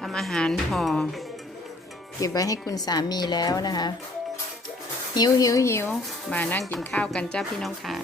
ทำอาหารห่อเก็บไว้ให้คุณสามีแล้วนะคะ หิวหิวหิวมานั่งกินข้าวกันจ้าพี่น้องค่ะ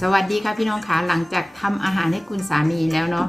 สวัสดีค่ะพี่น้องค่ะหลังจากทำอาหารให้คุณสามีแล้วเนาะ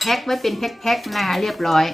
แพ็คไว้เป็นแพ็คๆนะคะเรียบร้อย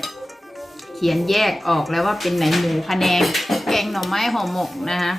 เขียนแยกออกแล้วว่าเป็นไหนหมูพะแนง แกงหน่อไม้ห่อหมกนะคะ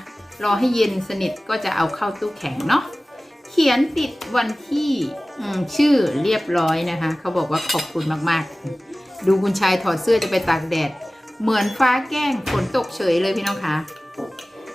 รอให้เย็นสนิทก็จะเอาเข้าตู้แข็งเนาะ ขียนติดวันที่ชื่อเรียบร้อยนะคะ เขาบอกว่าขอบคุณมากๆ ดูคุณชายถอดเสื้อจะไปตากแดด เหมือนฟ้าแกล้งฝนตกเฉยเลยพี่น้องคะ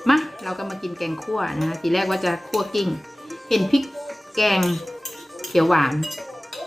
มาเราก็มากินแกงคั่วนะคะทีแรกว่าจะคั่วกิ้ง เห็นพริกแกงเขียวหวาน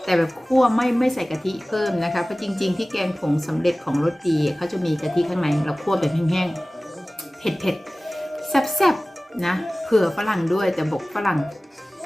แต่แบบคั่วไม่ไม่ใส่กะทิเพิ่มนะคะเพราะจริง ๆ ที่แกงผงสำเร็จของรสดีเขาจะมีกะทิข้างในเราคั่วแบบแห้งๆเผ็ดๆแซ่บๆนะเผื่อฝรั่งด้วยแต่บอกฝรั่ง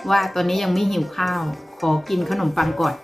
ว่าตอนนี้ยังไม่หิวข้าว ขอกินขนมปังก่อน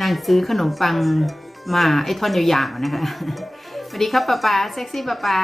นางซื้อขนมปังมาไอ้ท่อนยาวๆนะคะสวัสดีครับป๊าป๊าเซ็กซี่ป๊าป๊า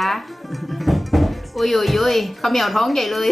อุ้ยอุ้ยอุ้ยเขาวเหมียวท้องใหญ่เลย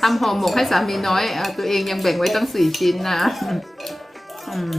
ทำห่อหมกให้สามีน้อยอตัวเองยังแบ่งไว้ตั้งสี่ชิ้นนะ อืม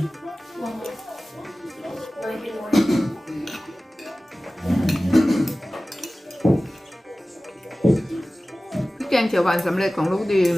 งเขียวหวานสำเร็จของลูกดีม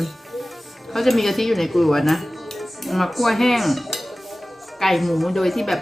เขาจะมีกะทิอยู่ในกลัวนะมาคั่วแห้ง ไก่หมูโดยที่แบบ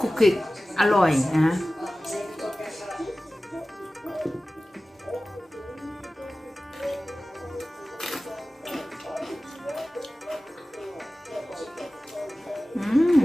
คลุกคลิกอร่อยนะอืม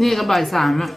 นี่ก็บ่ายสามอะ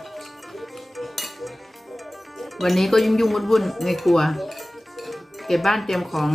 วันนี้ก็ยุ่งยุ่งวุ่นวุ่นๆในครัว เก็บบ้านเตรียมของ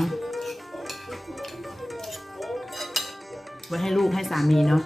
ไว้ให้ลูกให้สามีเนาะ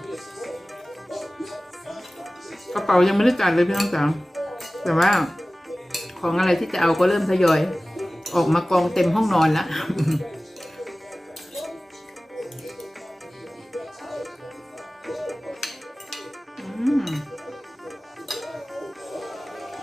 กระเป๋ายังไม่ได้จัดเลยพี่น้องจ๋าแต่ว่า ของอะไรที่จะเอาก็เริ่มทยอย ออกมากองเต็มห้องนอนแล้ว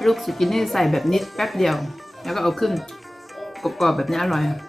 ลูกสุกินี่ใส่แบบนิดแป๊บเดียว แล้วก็เอาขึ้นกรอบๆแบบนี้อร่อยอะ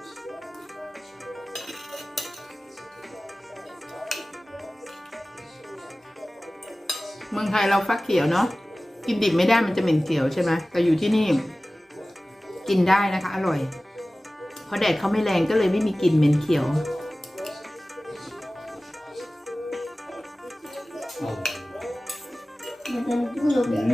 เมืองไทยเราฟักเขียวเนาะกินดิบไม่ได้มันจะเหม็นเขียวใช่ไหมแต่อยู่ที่นี่ กินได้นะคะ อร่อย เพราะแดดเขาไม่แรงก็เลยไม่มีกลิ่นเหม็นเขียว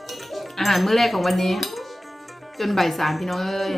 อาหารมื้อแรกของวันนี้ จนบ่ายสามพี่น้องเอ้ย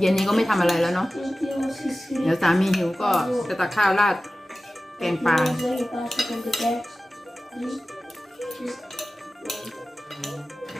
เย็นนี้ก็ไม่ทำอะไรแล้วเนาะ เดี๋ยวสามีหิวก็จะตักข้าวราด กงปลา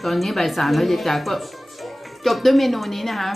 ตอนนี้บ่ายสามแล้วยายจ๋าก็จบด้วยเมนูนี้นะคะ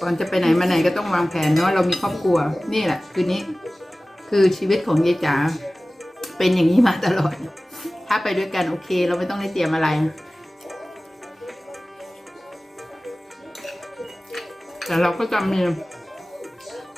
ก่อนจะไปไหนมาไหนก็ต้องวางแผนเนาะเรามีครอบครัว นี่แหละ คืนนี้ คือชีวิตของยายจ๋า เป็นอย่างนี้มาตลอด ถ้าไปด้วยกันโอเค เราไม่ต้องได้เตรียมอะไร แต่เราก็จะมี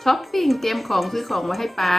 ช้อปปิ้งเตรียมของซื้อของไว้ให้ป้า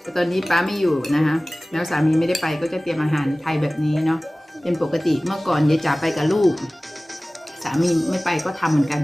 แต่ตอนนี้ป้าไม่อยู่นะคะแล้วสามีไม่ได้ไปก็จะเตรียมอาหารไทยแบบนี้เนาะเป็นปกติเมื่อก่อนยายจ๋าไปกับลูก สามีไม่ไปก็ทำเหมือนกัน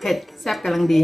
เผ็ดแซ่บกำลังดี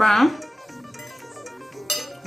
ป๊า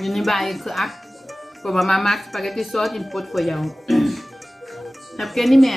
ยูนิบายคืออักกว่ามามักสปาเกตตี้ซอสอินพุตกว่ายาวนับเกนี่แม่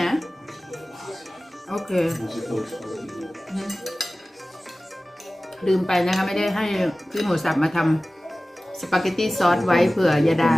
โอเค ลืมไปนะคะ ไม่ได้ให้พี่หมูสับมาทำสปาเกตตี้ซอสไว้เผื่อยาดา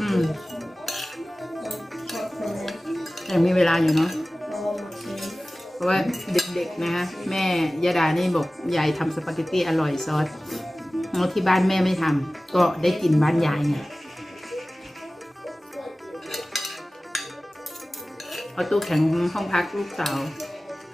อืมแต่มีเวลาอยู่เนาะ ราะว่าเด็กๆนะคะแม่ยาดานี่บอกยายทำสปาเกตตี้อร่อยซอสแล้วที่บ้านแม่ไม่ทำก็ได้กินบ้านยายไงเอาตู้แข็งห้องพักลูกสาว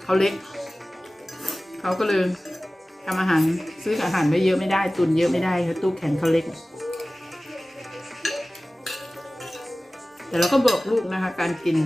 เขาเล็ก เขาก็เลยทำอาหารซื้ออาหารไว้เยอะไม่ได้ ตุนเยอะไม่ได้เพราะตู้แข็งเขาเล็ก แต่เราก็บอกลูกนะคะ การกิน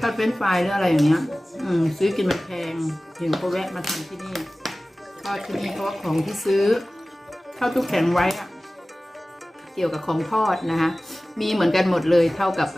ถ้าเป็นไฟหรืออะไรอย่างเงี้ย อืมซื้อกินมันแพงถึงก็แวะมาทำที่นี่ทอดที่นี่เพราะว่าของที่ซื้อ เข้าตู้แข็งไว้อะเกี่ยวกับของทอดนะคะมีเหมือนกันหมดเลยเท่ากับ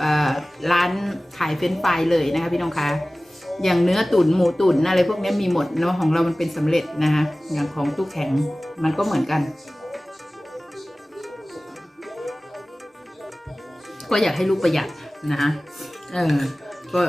ร้านขายเฟรนช์ฟรายเลยนะคะพี่น้องคะอย่างเนื้อตุ๋นหมูตุ๋นอะไรพวกนี้มีหมดเนาะของเรามันเป็นสำเร็จนะคะอย่างของตู้แข็งมันก็เหมือนกัน ก็อยากให้ลูกประหยัดนะคะเออ ก็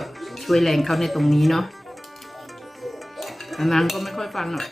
ช่วยแรงเขาในตรงนี้เนาะแต่นางก็ไม่ค่อยฟังหรอก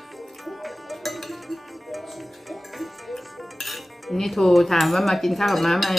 นี่โทรถามว่ามากินข้าวกับม้าไหม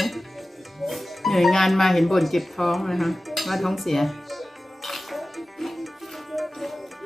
เหนื่อยงานมาเห็นบ่นเจ็บท้องนะคะว่าท้องเสีย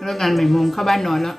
เลิกงานบ่ายโมงเข้าบ้านนอนแล้ว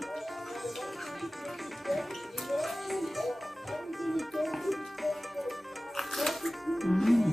อืม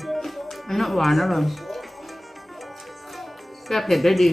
อันนี้หวานอร่อย ก้เผ็ดได้ดี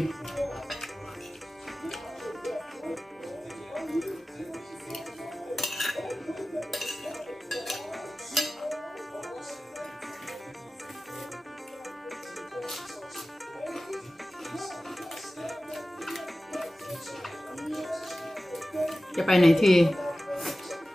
จะไปไหนที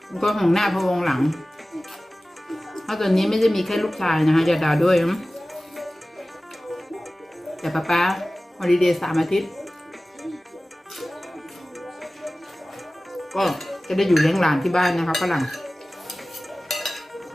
มันก็ของหน้าพะวงหลังเพราะตอนนี้ไม่ได้มีแค่ลูกชายนะคะอย่าด่าด้วยนะแต่ป้าป้า ฮอลิเดย์สามอาทิตย์ ก็จะได้อยู่เลี้ยงหลานที่บ้านนะคะฝรั่ง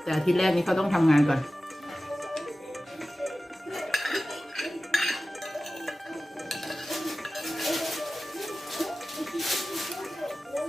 แต่อาทิตย์แรกนี้เขาต้องทำงานก่อน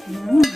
อืม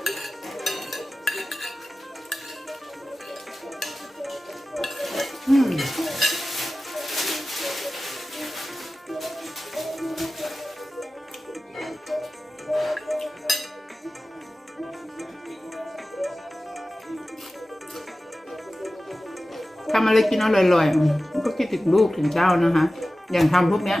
อะไรกินอร่อยๆก็คิดถึงลูกถึงเจ้านะคะ อย่างทำพวกเนี้ย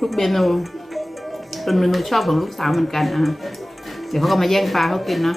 ทุกเมนูเป็นเมนูชอบของลูกสาวเหมือนกันอะเดี๋ยวเขาก็มาแย่งปลาเขากินนะ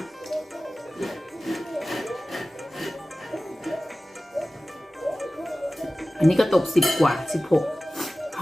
อันนี้ก็ตกสิบกว่าสิบหก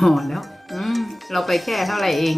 ห่อแล้ว อืมเราไปแค่เท่าไหร่เอง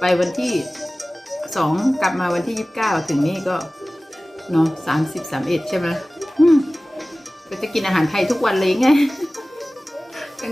ไปวันที่สองกลับมาวันที่ยี่สิบเก้าถึงนี่ก็เนาะสามสิบสามเอ็ดใช่ไหมอืม จะกินอาหารไทยทุกวันเลยไง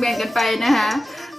แบ่งๆกันไปนะคะ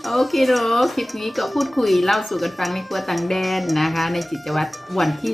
โอเคเนาะคลิปนี้ก็พูดคุยเล่าสู่กันฟังในครัวต่างแดนนะคะ ในจิตวัตรวันที่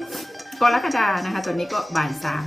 30กรกฎานะคะ ตอนนี้ก็บ่ายสาม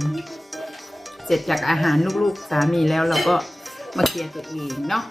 เสร็จจากอาหารลูกๆสามีแล้วเราก็มาเคลียร์ตัวเองเนาะ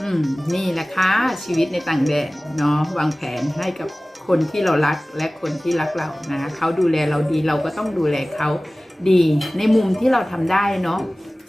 อืม นี่แหละค่ะชีวิตในต่างแดนเนาะวางแผนให้กับ คนที่เรารักและคนที่รักเรานะคะเขาดูแลเราดีเราก็ต้องดูแลเขาดี ในมุมที่เราทำได้เนาะ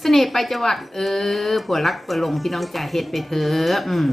เสน่ห์ไปจังหวัดเออผัวรักผัวหลงพี่น้องจ่าเฮ็ดไปเถอะอืม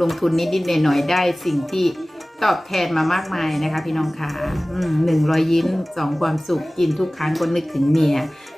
ลงทุนนิดๆหน่อยๆได้สิ่งที่ตอบแทนมามากมายนะคะ พี่น้องค่ะหนึ่งรอยยิ้มสองความสุขกินทุกครั้งก็นึกถึงเมีย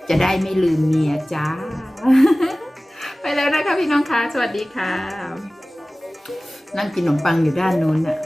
จะได้ไม่ลืมเมียจ้า ไปแล้วนะคะพี่น้องคะสวัสดีค่ะ นั่งกินขนมปังอยู่ด้านนู้นอะ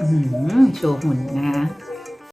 โชว์หุ่นนะคะ